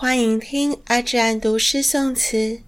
欢迎听阿占读诗诵词。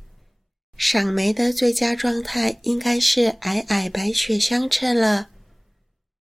赏梅的最佳状态应该是皑皑白雪相衬了。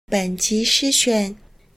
本集诗选，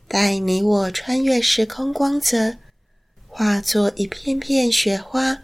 带你我穿越时空光泽，化作一片片雪花，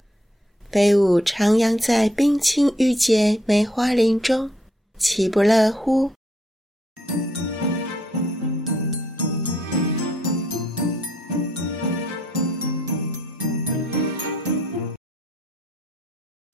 飞舞徜徉在冰清玉洁梅花林中，岂不乐乎？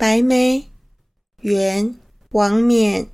白眉，元，王冕。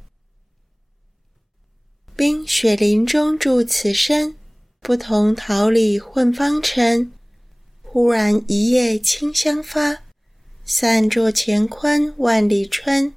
冰雪林中住此身，不同桃李混芳尘。忽然一夜清香发，散作乾坤万里春。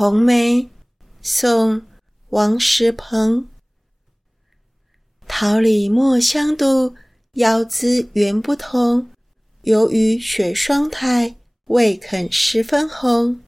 红梅，宋，王实朋。桃李墨香度，腰姿圆不同。由于雪霜态，未肯十分红。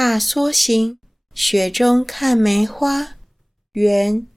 踏梭行，雪中看梅花。元，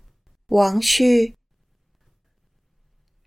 王旭。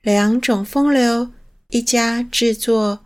两种风流，一家制作。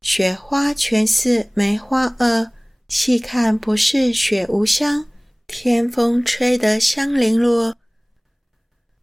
雪花全似梅花萼，细看不是雪无香，天风吹得香零落。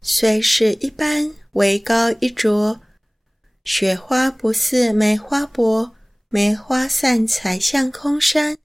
虽是一般，为高一着。雪花不似梅花薄，梅花散彩向空山。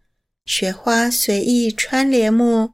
雪花随意穿帘幕。